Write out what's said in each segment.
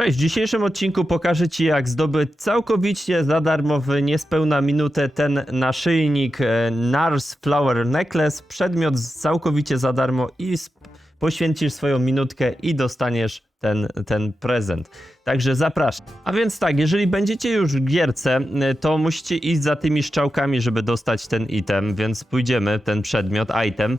Cześć, w dzisiejszym odcinku pokażę Ci jak zdobyć całkowicie za darmo w niespełna minutę ten naszyjnik e, Nars Flower Necklace, przedmiot z- całkowicie za darmo i sp- poświęcisz swoją minutkę i dostaniesz ten, ten prezent. Także zapraszam. A więc tak, jeżeli będziecie już w gierce, to musicie iść za tymi szczałkami, żeby dostać ten item, więc pójdziemy, ten przedmiot, item.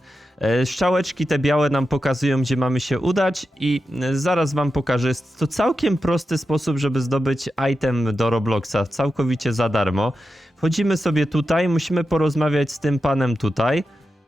E, Strzałeczki te białe nam pokazują, gdzie mamy się udać i e, zaraz wam pokażę. Jest to całkiem prosty sposób, żeby zdobyć item do Robloxa całkowicie za darmo. Wchodzimy sobie tutaj, musimy porozmawiać z tym panem tutaj.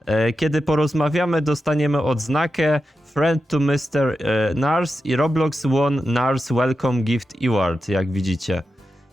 E, Kiedy porozmawiamy, dostaniemy odznakę Friend to Mr. e, Nars i Roblox One Nars Welcome Gift Award, jak widzicie.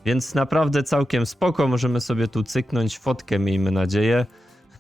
Więc naprawdę całkiem spoko, możemy sobie tu cyknąć fotkę, miejmy nadzieję.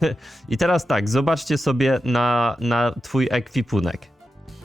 I teraz tak, zobaczcie sobie na, na twój ekwipunek.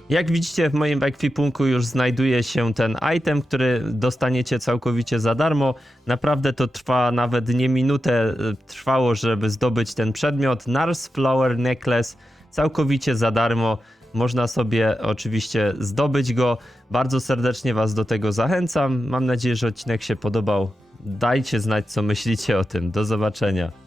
Jak widzicie, w moim ekwipunku już znajduje się ten item, który dostaniecie całkowicie za darmo. Naprawdę to trwa nawet nie minutę y, trwało, żeby zdobyć ten przedmiot. Nars Flower Necklace całkowicie za darmo. Można sobie oczywiście zdobyć go. Bardzo serdecznie Was do tego zachęcam. Mam nadzieję, że odcinek się podobał. Dajcie znać, co myślicie o tym. Do zobaczenia.